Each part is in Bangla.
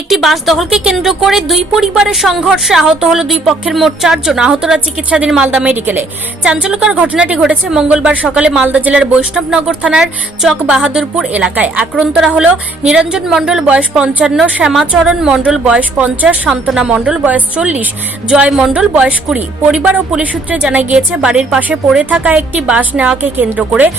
একটি বাস দখলকে কেন্দ্র করে দুই পরিবারের সংঘর্ষে আহত হলো দুই পক্ষের মোট চারজন। আহতরা চিকিৎসাধীন মালদা মেডিকেলে। চাঞ্চল্যকর ঘটনাটি ঘটেছে মঙ্গলবার সকালে মালদা জেলার বৈষ্ণবনগর থানার চক বাহাদুরপুর এলাকায়। আক্রান্তরা হল নিরঞ্জন মণ্ডল, বয়স পঞ্চান্ন, শ্যামাচরণ মণ্ডল, বয়স পঞ্চাশ, শান্তনা মণ্ডল, বয়স চল্লিশ, জয় মণ্ডল, বয়স কুড়ি। পরিবার ও পুলিশ সূত্রে জানা গিয়েছে, বাড়ির পাশে পড়ে থাকা একটি বাস নেওয়াকে কেন্দ্র করে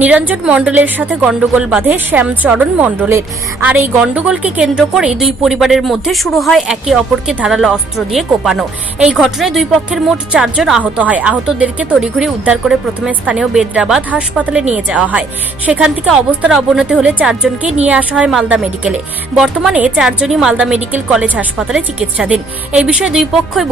নিরঞ্জন মণ্ডলের সাথে গন্ডগোল বাঁধে শ্যামচরণ মণ্ডলের। আর এই গন্ডগোলকে কেন্দ্র করে দুই পরিবারের মধ্যে শুরু হয় একে অপরকে ধারালো অস্ত্র দিয়ে কোপানো। এই ঘটনায় দুই পক্ষের মোট চারজন আহত হয়। আহতদেরকে তড়িঘড়ি উদ্ধার করে প্রথমে স্থানীয় বেদরাবাদ হাসপাতালে নিয়ে যাওয়া হয়। সেখান থেকে অবস্থার অবনতি হলে চারজনকে নিয়ে আসা হয় মালদা মেডিকেলে। বর্তমানে চারজনই মালদা মেডিকেল কলেজ হাসপাতালে চিকিৎসাধীন। এই বিষয়ে দুই পক্ষই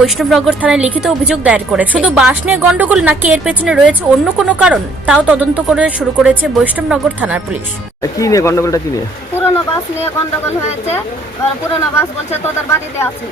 বৈষ্ণবনগর থানায় লিখিত অভিযোগ দায়ের করে শুধু বাস নিয়ে গন্ডগোল নাকি এর পেছনে রয়েছে অন্য কোনো কারণ? তাও তদন্ত করে শুরু করেছে বৈষ্ণবনগর থানার পুলিশ। কি নিয়ে গন্ডগোলটা কি নিয়ে? পুরনো বাস নিয়ে গন্ডগোল হয়েছে। পুরনো বাস বলছে তোদের বাড়িতে আছে।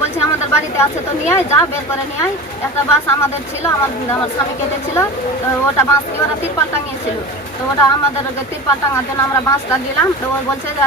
বলছি আমাদের বাড়িতে আছে তো নিয়ে আয় যা বের করে নিয়ে আয়। একটা বাস আমাদের ছিল আমার আমার স্বামী কেটেছিল তো ওটা বাস নিয়ে ওরা তিরপাল টাঙিয়েছিল। তো ওটা আমাদের তিরপাল টাঙার জন্য আমরা বাসটা দিলাম। তো ও বলছে যে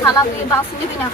সালা তুই বাস নিবি না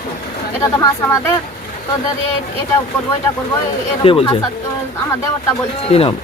এটা তো মাস আমাদের তোদের এটা করব এটা করব এরকম? আমার দেবরটা বলছে। কি নাম?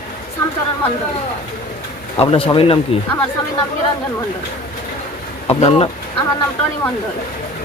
মণ্ডল আপনার স্বামীর নাম কি? আমার স্বামীর নাম নিরঞ্জন মণ্ডল। আপনার নাম আমার নাম টনি মণ্ডল।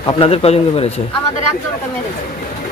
আপনাদের কজনকে মেরেছে? আমাদের একজনকে মেরেছে।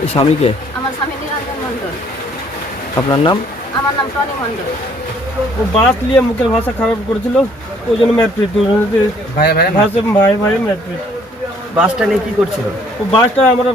এই স্বামীকে? আমার স্বামী নিরঞ্জন মণ্ডল। আপনার নাম? আমার নাম টনি মণ্ডল। ও বাস নিয়ে মুখের ভাষা খারাপ করেছিল ওই জন্য মারপিট ভাষা ভাই। ভাই মারপিট বাসটা নিয়ে কি করছিল? ও বাসটা আমরা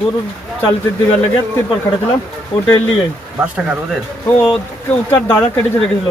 গরু চালিতে দিবার লেগে তিরপাল খাটাছিলাম ওটা নিয়ে বাসটা কার ওদের? ও- ওটার দাদা কেটেছে রেখেছিল।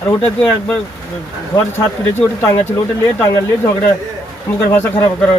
আর ওটা তো একবার ঘর ছাদ ফিরেছে ওটা টাঙ্গা ছিল ওটা নিয়ে টাঙ্গা নিয়ে ঝগড়া মুখের ভাষা খারাপ করা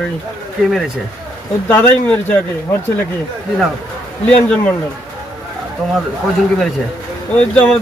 কে মেরেছে? ও দাদাই মেরেছে আগে আমার ছেলেকে। নাম? লিয়াঞ্জন মণ্ডল। তোমার কজনকে মেরেছে? ওই যে আমার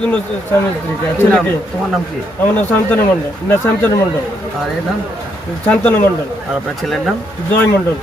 জন্য স্বামী স্ত্রীকে ছেলেকে। তোমার নাম কি? আমার নাম শান্তনু মণ্ডল। না শান্তনু মণ্ডল। আর এর নাম? শান্তনু মণ্ডল। আর আপনার ছেলের নাম? জয় মণ্ডল।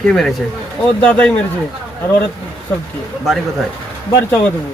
কে মেরেছে? ও দাদাই মেরেছে। আর ওরা সব কি? বাড়ি কোথায়? বাড়ি দেবো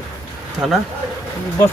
থানা? বস